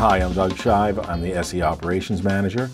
Hi, I'm Doug Shive. I'm the SE Operations Manager.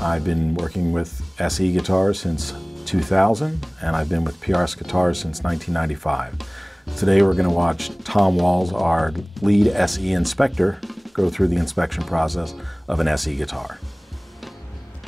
I've been working with SE Guitars since 2000, and I've been with PRS Guitars since 1995. Today we're going to watch Tom Walls, our lead SE inspector, go through the inspection process of an SE guitar.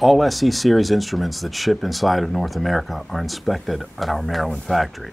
All SE series instruments that ship inside of North America are inspected at our Maryland factory.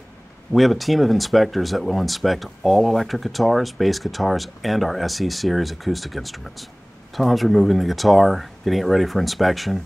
We have a team of inspectors that will inspect all electric guitars, bass guitars, and our SE series acoustic instruments. Tom's removing the guitar, getting it ready for inspection.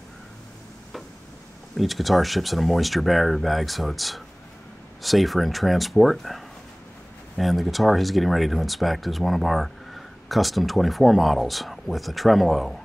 Each guitar ships in a moisture barrier bag so it's safer in transport. And the guitar he's getting ready to inspect is one of our custom 24 models with a tremolo.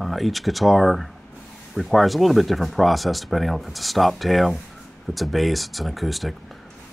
Uh, each guitar requires a little bit different process depending on if it's a stop tail, if it's a bass, it's an acoustic.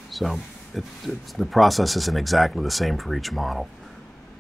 So it, the process isn't exactly the same for each model.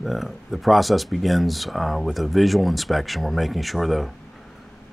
The, the process begins uh, with a visual inspection. We're making sure the,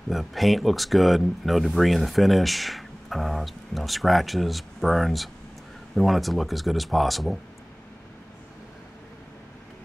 the paint looks good, no debris in the finish, uh, no scratches, burns. We want it to look as good as possible.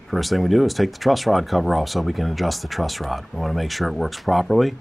First thing we do is take the truss rod cover off so we can adjust the truss rod. We want to make sure it works properly.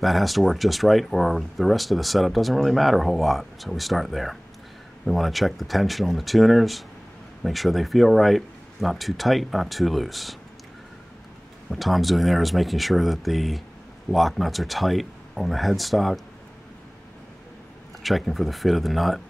That has to work just right or the rest of the setup doesn't really matter a whole lot. So we start there. We want to check the tension on the tuners, make sure they feel right, not too tight, not too loose. What Tom's doing there is making sure that the lock nuts are tight on the headstock, checking for the fit of the nut,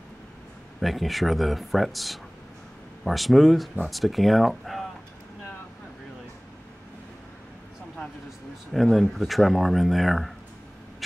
making sure the frets are smooth, not sticking out. Uh, no, not really. Sometimes it just. And then put a trem arm in there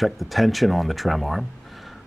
check the tension on the trem arm,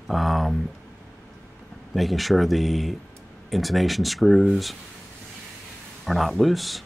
um, making sure the intonation screws are not loose,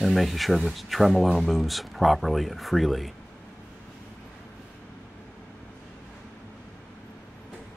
and making sure that the tremolo moves properly and freely.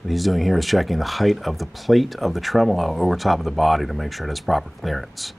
What he's doing here is checking the height of the plate of the tremolo over top of the body to make sure it has proper clearance.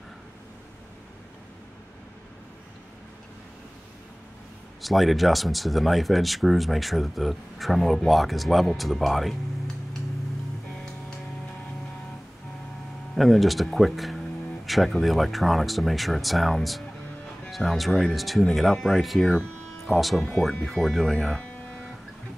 Slight adjustments to the knife edge screws, make sure that the tremolo block is level to the body. And then just a quick check of the electronics to make sure it sounds sounds right is tuning it up right here. Also important before doing a,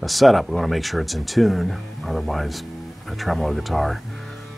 a setup, we want to make sure it's in tune, otherwise a tremolo guitar,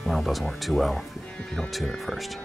well, doesn't work too well if you don't tune it first.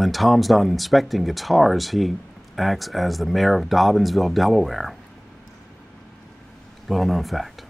When Tom's not inspecting guitars, he acts as the mayor of Dobbinsville, Delaware. Little known fact.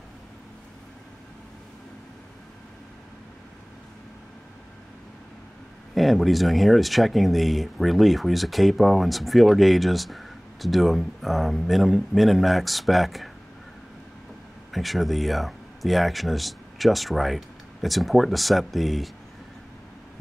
And what he's doing here is checking the relief. We use a capo and some feeler gauges to do a um, min, min and max spec. Make sure the, uh, the action is just right. It's important to set the,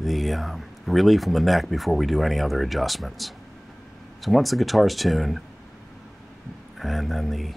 the um, relief on the neck before we do any other adjustments. So once the guitar is tuned and then the,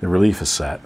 the relief is set,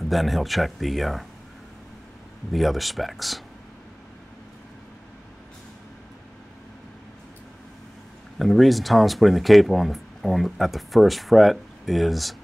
then he'll check the, uh, the other specs. And the reason Tom's putting the capo on the, on the, at the first fret is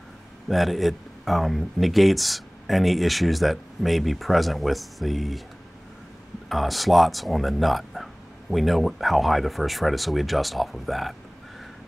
that it um, negates any issues that may be present with the uh, slots on the nut. We know how high the first fret is, so we adjust off of that.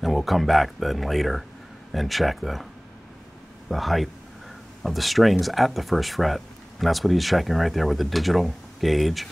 And we'll come back then later and check the, the height of the strings at the first fret. And that's what he's checking right there with the digital gauge.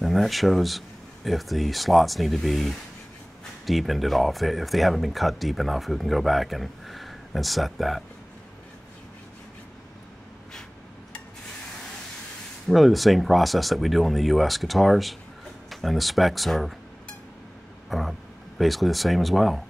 And that shows if the slots need to be deepened at all. If they, if they haven't been cut deep enough, we can go back and, and set that. Really the same process that we do on the US guitars, and the specs are uh, basically the same as well.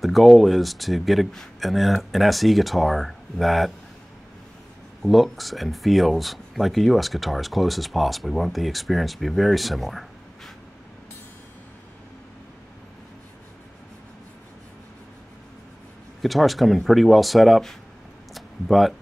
The goal is to get a, an, an SE guitar that looks and feels like a US guitar as close as possible. We want the experience to be very similar. Guitars come in pretty well set up, but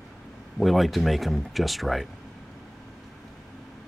we like to make them just right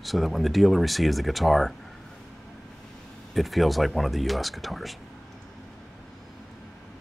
so that when the dealer receives the guitar, it feels like one of the US guitars.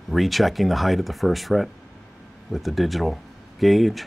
Rechecking the height at the first fret with the digital gauge.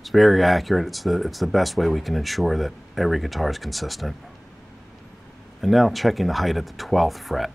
It's very accurate. It's the, it's the best way we can ensure that every guitar is consistent. And now checking the height at the 12th fret.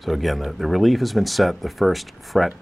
So again, the, the relief has been set, the first fret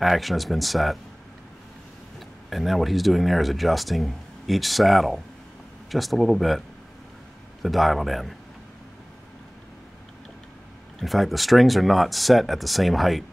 action has been set. And now what he's doing there is adjusting each saddle just a little bit to dial it in. In fact, the strings are not set at the same height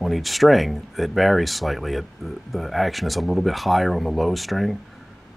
on each string. It varies slightly. It, the, action is a little bit higher on the low string,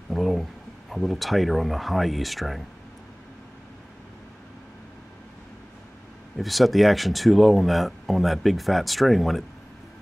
a little, a little tighter on the high E string. If you set the action too low on that, on that big fat string, when it,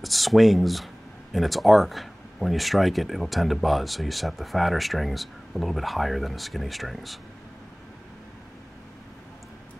it swings in its arc, when you strike it, it'll tend to buzz. So you set the fatter strings a little bit higher than the skinny strings.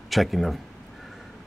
Checking the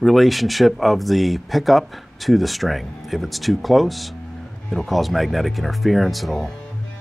relationship of the pickup to the string. If it's too close, it'll cause magnetic interference. It'll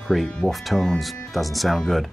create wolf tones, doesn't sound good.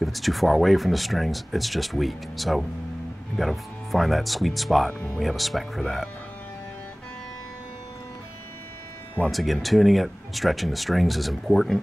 If it's too far away from the strings, it's just weak. So you gotta find that sweet spot, and we have a spec for that. Once again, tuning it, stretching the strings is important.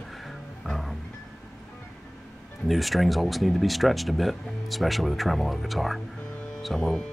Um, new strings always need to be stretched a bit, especially with a tremolo guitar. So we'll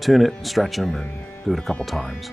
tune it, stretch them, and do it a couple times.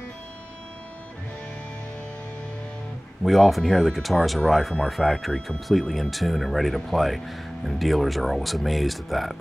We often hear that guitars arrive from our factory completely in tune and ready to play, and dealers are always amazed at that.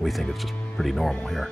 We think it's just pretty normal here.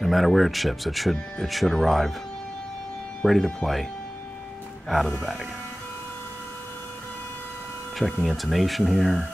No matter where it ships, it should, it should arrive ready to play out of the bag. Checking intonation here.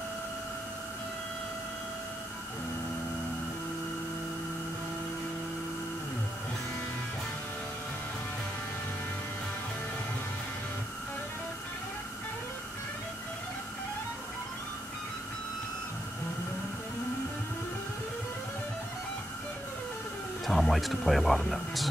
Tom likes to play a lot of notes.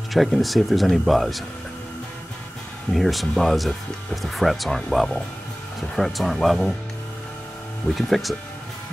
Just checking to see if there's any buzz. You hear some buzz if, if the frets aren't level. If the frets aren't level, we can fix it.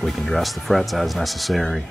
We can dress the frets as necessary.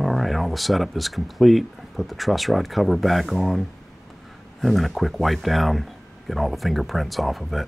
All right, all the setup is complete put the truss rod cover back on, and then a quick wipe down, get all the fingerprints off of it.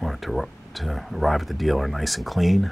Want it to, to arrive at the dealer nice and clean.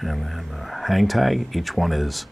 And then a hang tag. Each one is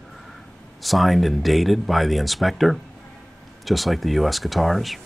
signed and dated by the inspector, just like the U.S. guitars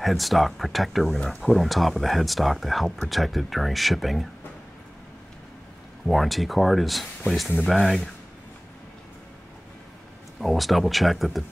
headstock protector we're going to put on top of the headstock to help protect it during shipping. Warranty card is placed in the bag. Always double check that the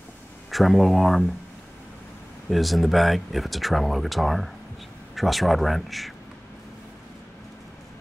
tremolo arm is in the bag if it's a tremolo guitar. Truss rod wrench.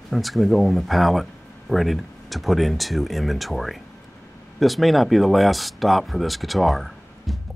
And it's going to go on the pallet ready to put into inventory. This may not be the last stop for this guitar.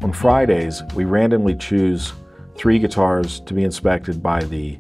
On Fridays, we randomly choose three guitars to be inspected by the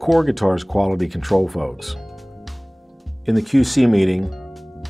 Core Guitars quality control folks. In the QC meeting,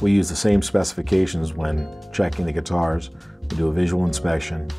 we use the same specifications when checking the guitars. We do a visual inspection,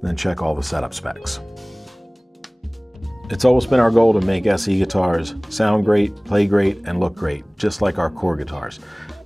then check all the setup specs. It's always been our goal to make SE guitars sound great, play great, and look great, just like our core guitars.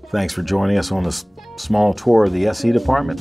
Thanks for joining us on this small tour of the SE department.